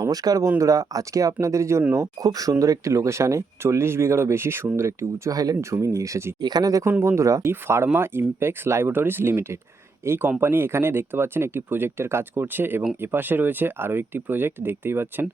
নমস্কার বন্ধুরা, আজকে আপনাদের জন্য খুব সুন্দর একটি লোকেশনে চল্লিশ বিঘারও বেশি সুন্দর একটি উঁচু হাইল্যান্ড জমি নিয়ে এসেছি। এখানে দেখুন বন্ধুরা এই ফার্মা ইমপ্যাক্স ল্যাবরেটরিজ লিমিটেড। এই কোম্পানি এখানে দেখতে পাচ্ছেন একটি প্রজেক্টের কাজ করছে এবং এপাশে রয়েছে আরও একটি প্রজেক্ট দেখতেই পাচ্ছেন।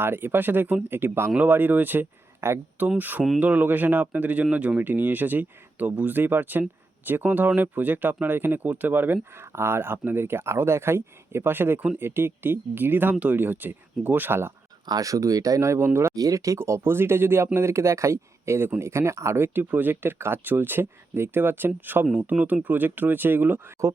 আর এপাশে দেখুন একটি বাংলো বাড়ি রয়েছে। একদম সুন্দর লোকেশনে আপনাদের জন্য জমিটি নিয়ে এসেছি। তো বুঝতেই পারছেন যে কোনো ধরনের প্রজেক্ট আপনারা এখানে করতে পারবেন। আর আপনাদেরকে আরও দেখাই, এপাশে দেখুন, এটি একটি গিরিধাম তৈরি হচ্ছে, গোশালা। আর শুধু এটাই নয় বন্ধুরা, এর ঠিক অপোজিটে যদি আপনাদেরকে দেখাই, এই দেখুন, এখানে আরও একটি প্রজেক্টের কাজ চলছে। দেখতে পাচ্ছেন, সব নতুন নতুন প্রজেক্ট রয়েছে এগুলো। খুব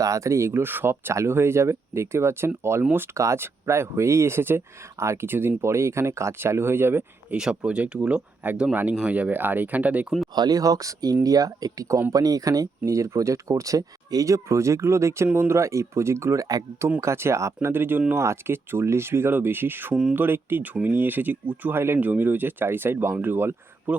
তাড়াতাড়ি এগুলো সব চালু হয়ে যাবে। দেখতে পাচ্ছেন অলমোস্ট কাজ প্রায় হয়েই এসেছে। আর কিছুদিন পরেই এখানে কাজ চালু হয়ে যাবে। এই সব প্রজেক্টগুলো একদম রানিং হয়ে যাবে। আর এইখানটা দেখুন হলিহক্স ইন্ডিয়া একটি কোম্পানি এখানে নিজের প্রজেক্ট করছে। এই যে প্রজেক্টগুলো দেখছেন বন্ধুরা, এই প্রজেক্টগুলোর একদম কাছে আপনাদের জন্য আজকে চল্লিশ বিঘারও বেশি সুন্দর একটি জমি নিয়ে এসেছি। উঁচু হাইল্যান্ড জমি রয়েছে, চারি সাইড বাউন্ডারি ওয়াল পুরো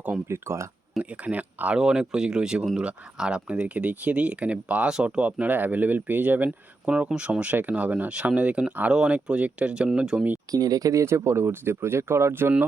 কমপ্লিট করা। এখানে আরও অনেক প্রজেক্ট রয়েছে বন্ধুরা। আর আপনাদেরকে দেখিয়ে দিই, এখানে বাস অটো আপনারা অ্যাভেলেবেল পেয়ে যাবেন। কোনো রকম সমস্যা এখানে হবে না। সামনে দেখুন আরও অনেক প্রজেক্টের জন্য জমি কিনে রেখে দিয়েছে পরবর্তীতে প্রজেক্ট করার জন্য।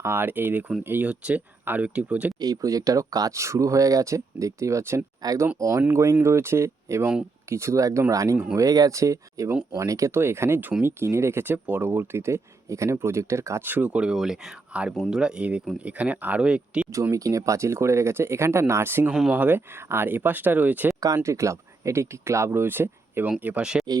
আর এই দেখুন, এই হচ্ছে আরও একটি প্রজেক্ট এই প্রজেক্টটারও কাজ শুরু হয়ে গেছে, দেখতেই পাচ্ছেন। একদম অনগোয়িং রয়েছে এবং কিছু তো একদম রানিং হয়ে গেছে এবং অনেকে তো এখানে জমি কিনে রেখেছে পরবর্তীতে এখানে প্রজেক্টের কাজ শুরু করবে বলে। আর বন্ধুরা, এই দেখুন, এখানে আরও একটি জমি কিনে পাঁচিল করে রেখেছে। এখানটা নার্সিং হোম হবে। আর এপাশটা রয়েছে কান্ট্রি ক্লাব এটি একটি ক্লাব রয়েছে। এবং এপাশে এই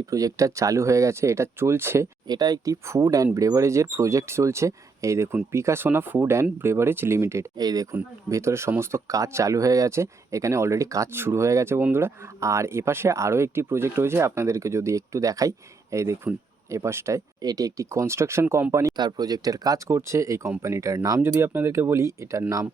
প্রজেক্টটা চালু হয়ে গেছে, এটা চলছে। এটা একটি ফুড অ্যান্ড ব্রেভারেজের প্রজেক্ট চলছে। এই দেখুন পিকাসোনা ফুড অ্যান্ড ব্রেভারেজ লিমিটেড এই দেখুন, ভেতরে সমস্ত কাজ চালু হয়ে গেছে। এখানে অলরেডি কাজ শুরু হয়ে গেছে বন্ধুরা। আর এপাশে আরও একটি প্রজেক্ট রয়েছে, আপনাদেরকে যদি একটু দেখাই। এই দেখুন, এপাশটায়। এটি একটি কনস্ট্রাকশন কোম্পানি তার প্রজেক্টের কাজ করছে। এই কোম্পানিটার নাম যদি আপনাদেরকে বলি, এটার নাম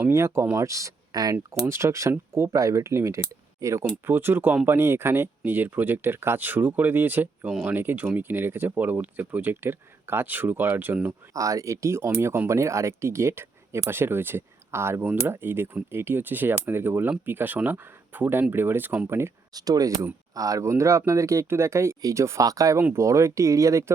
Amiya commerce and construction co private limited এরকম প্রচুর কোম্পানি এখানে নিজের প্রজেক্টের কাজ শুরু করে দিয়েছে এবং অনেকে জমি কিনে রেখেছে পরবর্তীতে প্রজেক্টের কাজ শুরু করার জন্য। আর এটি অমিয়া কোম্পানির আরেকটি গেট এপাশে রয়েছে। আর বন্ধুরা, এই দেখুন, এটি হচ্ছে সেই আপনাদেরকে বললাম পিকাসোনা ফুড অ্যান্ড ব্রেভারেজ কোম্পানির স্টোরেজ রুম। আর বন্ধুরা, আপনাদেরকে একটু দেখাই, এই যে ফাঁকা এবং বড় একটি এরিয়া দেখতে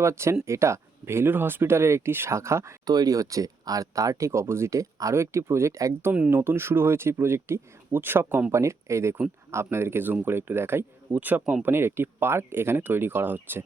পাচ্ছেন, এটা ভেলুর হসপিটালের একটি শাখা তৈরি হচ্ছে। আর তার ঠিক অপোজিটে আরও একটি প্রজেক্ট, একদম নতুন শুরু হয়েছে এই প্রজেক্টটি, উৎসব কোম্পানির, এই দেখুন, আপনাদেরকে জুম করে একটু দেখাই, উৎসব কোম্পানির একটি পার্ক এখানে তৈরি করা হচ্ছে।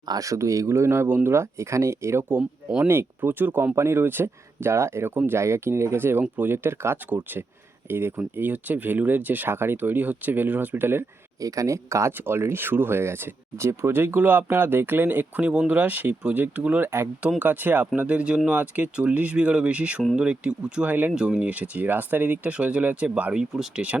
আর শুধু এগুলোই নয় বন্ধুরা, এখানে এরকম অনেক প্রচুর কোম্পানি রয়েছে যারা এরকম জায়গা কিনে রেখেছে এবং প্রজেক্টের কাজ করছে। এই দেখুন, এই হচ্ছে ভেলুরের যে শাখারি তৈরি হচ্ছে ভেলুর হসপিটালের এখানে কাজ অলরেডি শুরু হয়ে গেছে। যে প্রজেক্টগুলো আপনারা দেখলেন এক্ষুনি বন্ধুরা, সেই প্রজেক্টগুলোর একদম কাছে আপনাদের জন্য আজকে চল্লিশ বিঘারও বেশি সুন্দর একটি উঁচু হাইল্যান্ড জমি নিয়ে এসেছি। রাস্তার এদিকটা সোজা চলে যাচ্ছে বারুইপুর স্টেশন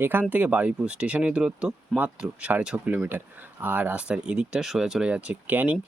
এখান থেকে বারুইপুর স্টেশনের দূরত্ব মাত্র সাড়ে ছ কিলোমিটার। আর রাস্তার এদিকটা সোজা চলে যাচ্ছে ক্যানিং।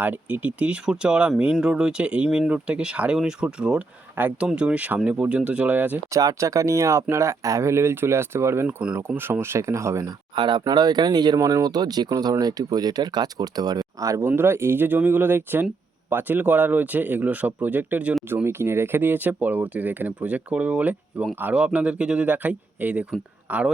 আর এটি তিরিশ ফুট চওড়া মেইন রোড রয়েছে। এই মেইন রোড থেকে সাড়ে উনিশ ফুট রোড একদম জমির সামনে পর্যন্ত চলে গেছে। চার চাকা নিয়ে আপনারা অ্যাভেলেবেল চলে আসতে পারবেন, কোনো রকম সমস্যা এখানে হবে না। আর আপনারাও এখানে নিজের মনের মতো যে কোনো ধরনের একটি প্রজেক্টের কাজ করতে পারবেন। আর বন্ধুরা, এই যে জমিগুলো দেখছেন, পাঁচিল করা রয়েছে, এগুলো সব প্রজেক্টের জন্য। জমি কিনে রেখে দিয়েছে, পরবর্তীতে এখানে প্রজেক্ট করবে বলে। এবং আরও আপনাদেরকে যদি দেখাই, এই দেখুন আরও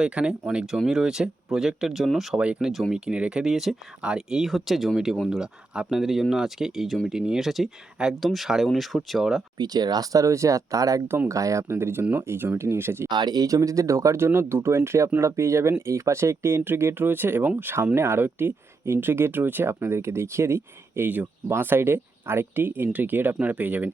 এখানে অনেক জমি রয়েছে। প্রজেক্টের জন্য সবাই এখানে জমি কিনে রেখে দিয়েছে। আর এই হচ্ছে জমিটি বন্ধুরা। আপনাদের জন্য আজকে এই জমিটি নিয়ে এসেছি। একদম সাড়ে উনিশ ফুট চওড়া পিচের রাস্তা রয়েছে আর তার একদম গায়ে আপনাদের জন্য এই জমিটি নিয়ে এসেছি। আর এই জমিটিতে ঢোকার জন্য দুটো এন্ট্রি আপনারা পেয়ে যাবেন। এই পাশে একটি এন্ট্রি গেট রয়েছে এবং সামনে আরও একটি এন্ট্রি গেট রয়েছে। আপনাদেরকে দেখিয়ে দিই। এই যে বাঁ সাইডে আরেকটি এন্ট্রি গেট আপনারা পেয়ে যাবেন।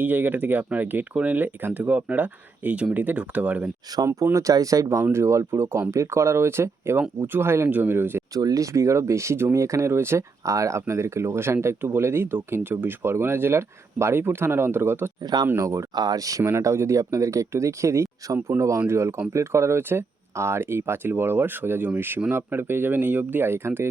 এই জায়গাটা থেকে আপনারা গেট করে নিলে এখান থেকেও আপনারা এই জমিটিতে ঢুকতে পারবেন। সম্পূর্ণ চারি সাইড বাউন্ডারি ওয়াল পুরো কমপ্লিট করা রয়েছে এবং উঁচু হাইল্যান্ড জমি রয়েছে। চল্লিশ বিঘারও বেশি জমি এখানে রয়েছে। আর আপনাদেরকে লোকেশনটা একটু বলে দিই। দক্ষিণ চব্বিশ পরগনা জেলার বারুইপুর থানার অন্তর্গত রামনগর। আর সীমানাটাও যদি আপনাদেরকে একটু দেখিয়ে দিই, সম্পূর্ণ বাউন্ডারি ওয়াল কমপ্লিট করা রয়েছে। আর এই পাঁচিল বরাবর সোজা জমির সীমানা আপনারা পেয়ে যাবেন এই অবধি। আর এখান থেকে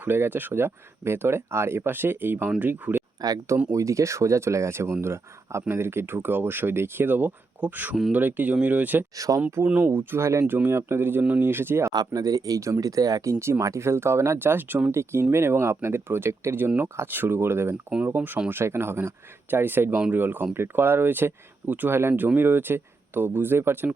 ঘুরে গেছে সোজা ভেতরে। আর এপাশে এই বাউন্ডারি ঘুরে একদম ওইদিকে সোজা চলে গেছে বন্ধুরা। আপনাদেরকে ঢুকে অবশ্যই দেখিয়ে দেবো। খুব সুন্দর একটি জমি রয়েছে। সম্পূর্ণ উঁচু হাইল্যান্ড জমি আপনাদের জন্য নিয়ে এসেছি। আপনাদের এই জমিটিতে এক ইঞ্চি মাটি ফেলতে হবে না। জাস্ট জমিটি কিনবেন এবং আপনাদের প্রজেক্টের জন্য কাজ শুরু করে দেবেন। কোনো রকম সমস্যা এখানে হবে না। চারি সাইড বাউন্ডারি ওয়াল কমপ্লিট করা রয়েছে। উঁচু হাইল্যান্ড জমি রয়েছে। তো বুঝতেই পারছেন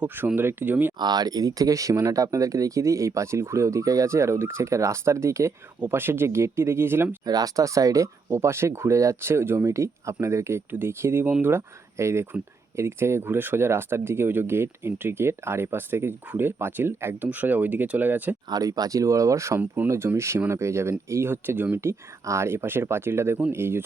খুব সুন্দর একটি জমি। আর এদিক থেকে সীমানাটা আপনাদেরকে দেখিয়ে দিই। এই পাঁচিল ঘুরে ওদিকে গেছে আর ওদিক থেকে রাস্তার দিকে ওপাশের যে গেটটি দেখিয়েছিলাম, রাস্তার সাইডে ওপাশে ঘুরে যাচ্ছে জমিটি। আপনাদেরকে একটু দেখিয়ে দিই বন্ধুরা। এই দেখুন এদিক থেকে ঘুরে সোজা রাস্তার দিকে ওই যে গেট এন্ট্রি গেট আর এপাশ থেকে ঘুরে পাঁচিল একদম সোজা ওই দিকে চলে গেছে। আর ওই পাঁচিল বরাবর সম্পূর্ণ জমির সীমানা পেয়ে যাবেন। এই হচ্ছে জমিটি। আর এপাশের পাঁচিলটা দেখুন, এই যে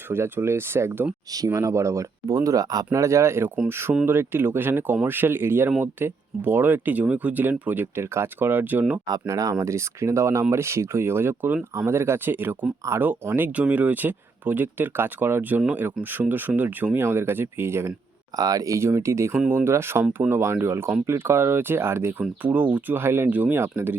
সোজা চলে এসছে একদম সীমানা বরাবর। বন্ধুরা, আপনারা যারা এরকম সুন্দর একটি লোকেশনে কমার্শিয়াল এরিয়ার মধ্যে বড় একটি জমি খুঁজছিলেন প্রজেক্টের কাজ করার জন্য, আপনারা আমাদের স্ক্রিনে দেওয়া নাম্বারে শীঘ্রই যোগাযোগ করুন। আমাদের কাছে এরকম আরও অনেক জমি রয়েছে। প্রজেক্টের কাজ করার জন্য এরকম সুন্দর সুন্দর জমি আমাদের কাছে পেয়ে যাবেন। আর এই জমিটি দেখুন বন্ধুরা, সম্পূর্ণ বাউন্ডারি ওয়াল কমপ্লিট করা রয়েছে। আর দেখুন, পুরো উঁচু হাইল্যান্ড জমি আপনাদের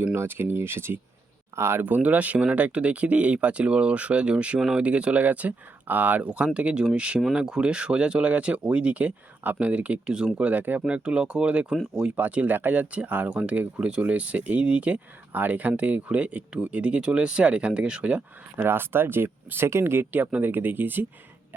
জন্য আজকে নিয়ে এসেছি। আর বন্ধুরা, সীমানাটা একটু দেখিয়ে দিই। এই পাঁচিল বড় সোজা জমির সীমানা ওইদিকে চলে গেছে। আর ওখান থেকে জমির সীমানা ঘুরে সোজা চলে গেছে ওই দিকে আপনাদেরকে একটু জুম করে দেখাই। আপনারা একটু লক্ষ্য করে দেখুন, ওই পাঁচিল দেখা যাচ্ছে আর ওখান থেকে ঘুরে চলে এসছে এই দিকে আর এখান থেকে ঘুরে একটু এদিকে চলে এসছে আর এখান থেকে সোজা রাস্তার যে সেকেন্ড গেটটি আপনাদেরকে দেখিয়েছি,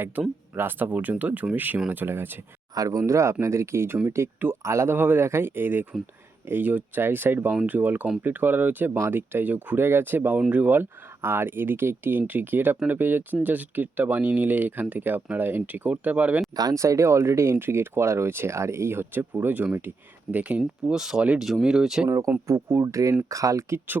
একদম রাস্তা পর্যন্ত জমির সীমানা চলে গেছে। আর বন্ধুরা, আপনাদেরকে এই জমিটি একটু আলাদাভাবে দেখাই। এই দেখুন, এই যে চারি সাইড বাউন্ডারি ওয়াল কমপ্লিট করা রয়েছে বাঁ দিকটা এই যে ঘুরে গেছে বাউন্ডারি ওয়াল আর এদিকে একটি এন্ট্রি গেট আপনারা পেয়ে যাচ্ছেন। জাস্ট গেটটা বানিয়ে নিলে এখান থেকে আপনারা এন্ট্রি করতে পারবেন। ডান সাইডে অলরেডি এন্ট্রি গেট করা রয়েছে। আর এই হচ্ছে পুরো জমিটি। দেখেন, পুরো সলিড জমি রয়েছে। কোনো রকম পুকুর ড্রেন খাল কিচ্ছু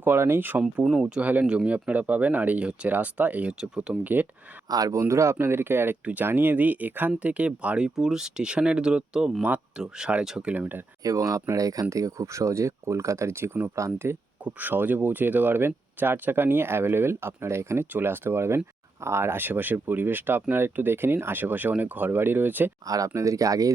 করা নেই। সম্পূর্ণ উঁচু হাইল্যান্ড জমি আপনারা পাবেন। আর এই হচ্ছে রাস্তা, এই হচ্ছে প্রথম গেট আর বন্ধুরা, আপনাদেরকে আর একটু জানিয়ে দিই, এখান থেকে বারুইপুর স্টেশনের দূরত্ব মাত্র সাড়ে ছ কিলোমিটার। এবং আপনারা এখান থেকে খুব সহজে কলকাতার যে কোনো প্রান্তে খুব সহজে পৌঁছে যেতে পারবেন। চার চাকা নিয়ে অ্যাভেলেবেল আপনারা এখানে চলে আসতে পারবেন। আর আশেপাশের পরিবেশটা আপনারা একটু দেখে নিন। আশেপাশে অনেক ঘরবাড়ি রয়েছে। আর আপনাদেরকে আগেই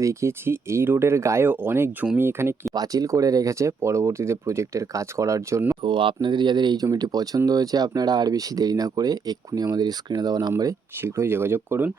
দেখিয়েছি, এই রোডের গায়েও অনেক জমি এখানে পাঁচিল করে রেখেছে পরবর্তীতে প্রজেক্টের কাজ করার জন্য। তো আপনাদের যাদের এই জমিটি পছন্দ হয়েছে, আপনারা আর বেশি দেরি না করে এক্ষুনি আমাদের স্ক্রিনে দেওয়া নাম্বারে শীঘ্রই যোগাযোগ করুন।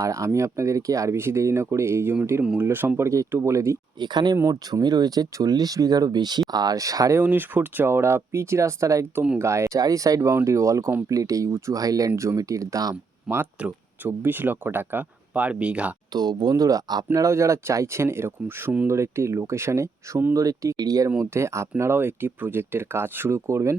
আর আমি আপনাদেরকে আর বেশি দেরি না করে এই জমিটির মূল্য সম্পর্কে একটু বলে দিই। এখানে মোট জমি রয়েছে চল্লিশ বিঘারও বেশি। আর সাড়ে উনিশ ফুট চওড়া পিচ রাস্তার একদম গায়ে চারি সাইড বাউন্ডারি ওয়াল কমপ্লিট এই উঁচু হাইল্যান্ড জমিটির দাম মাত্র চব্বিশ লক্ষ টাকা পার বিঘা। তো বন্ধুরা, আপনারাও যারা চাইছেন এরকম সুন্দর একটি লোকেশানে সুন্দর একটি এরিয়ার মধ্যে আপনারাও একটি প্রজেক্টের কাজ শুরু করবেন।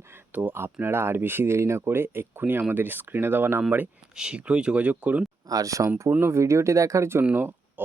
তো আপনারা আর বেশি দেরি না করে এক্ষুনি আমাদের স্ক্রিনে দেওয়া নাম্বারে শীঘ্রই যোগাযোগ করুন। আর সম্পূর্ণ ভিডিওটি দেখার জন্য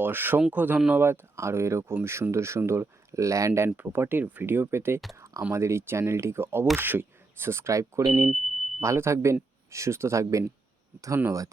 অসংখ্য ধন্যবাদ। আরও এরকম সুন্দর সুন্দর ল্যান্ড অ্যান্ড প্রপার্টির ভিডিও পেতে আমাদের এই চ্যানেলটিকে অবশ্যই সাবস্ক্রাইব করে নিন। ভালো থাকবেন, সুস্থ থাকবেন। ধন্যবাদ।